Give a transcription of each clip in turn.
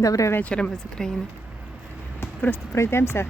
Добрий вечір, ми з України. Просто пройдемося.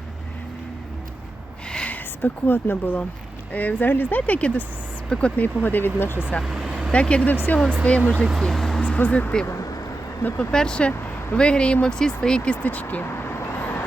Спекотно було. Е, Взагалі, знаєте, як я до спекотної погоди відношуся? Так як до всього в своєму житті, з позитивом. Ну, по-перше, вигріємо всі свої кісточки.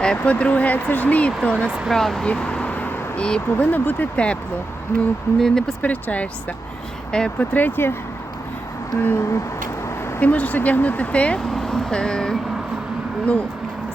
Е, По-друге, це ж літо насправді. І повинно бути тепло. Ну, не, не посперечаєшся. Е, По-третє, ти можеш одягнути те, ну,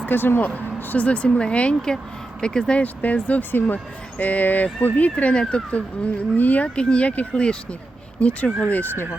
скажімо, що зовсім легеньке, таке, знаєш, те зовсім е, повітряне, тобто ніяких ніяких лишніх, нічого лишнього.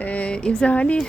Е, і взагалі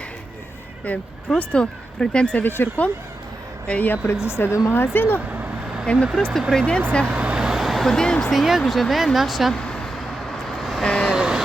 е, просто пройдемося вечірком. Е, я пройдуся до магазину, і ми просто пройдемося, подивимося, як живе наша е,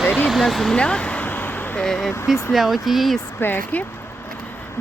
рідна земля е, після отієї спеки.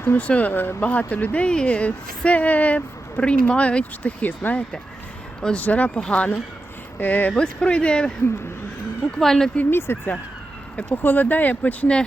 Тому що е, багато людей е, все приймають в штихи, знаєте. От жара погано. Е, Ось пройде буквально півмісяця, похолодає, почне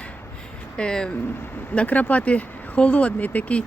накрапати холодний такий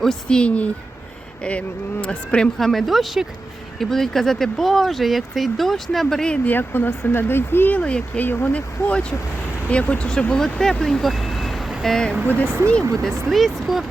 осінній з примхами дощик. І будуть казати, Боже, як цей дощ набрид, як воно все надоїло, як я його не хочу. Я хочу, щоб було тепленько. Е, буде сніг, буде слизько,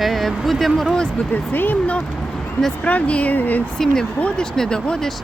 е, буде мороз, буде зимно. Насправді е, всім не вгодиш, не догодиш,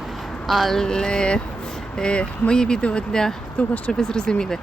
але моє відео для того, щоб ви зрозуміли,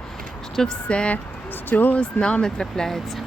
що все, що з нами трапляється,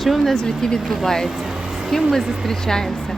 що в нас в житті відбувається, з ким ми зустрічаємося,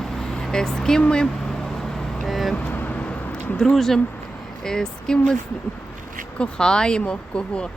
з ким ми дружимо, з ким ми кохаємо кого,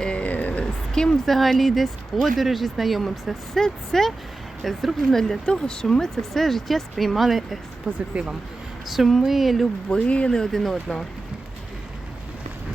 е, з ким взагалі десь в подорожі знайомимося. Все це зроблено для того, щоб ми це все життя сприймали е, з позитивом, щоб ми любили один одного.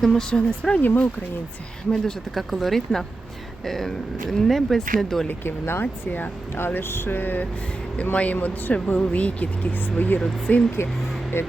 Тому що насправді ми українці, ми дуже така колоритна, е, не без недоліків нація, але ж маємо дуже великі такі свої родзинки,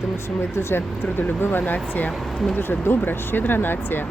тому що ми дуже трудолюбива нація, ми дуже добра, щедра нація.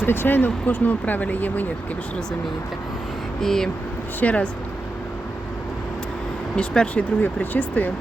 Звичайно, в кожному правилі є винятки, ви ж розумієте. І ще раз, між першою і другою причистою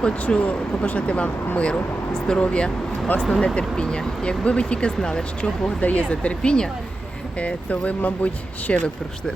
хочу побажати вам миру, здоров'я, основне терпіння. Якби ви тільки знали, що Бог дає за терпіння, е, то ви, мабуть, ще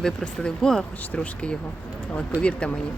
випросили в Бога хоч трошки його. От повірте мені,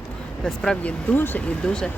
насправді дуже і дуже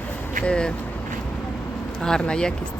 е, гарна якість,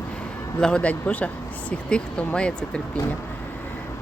благодать Божа всіх тих, хто має це терпіння.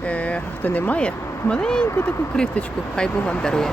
Е, хто не має, маленьку таку крихточку, хай Бог вам дарує.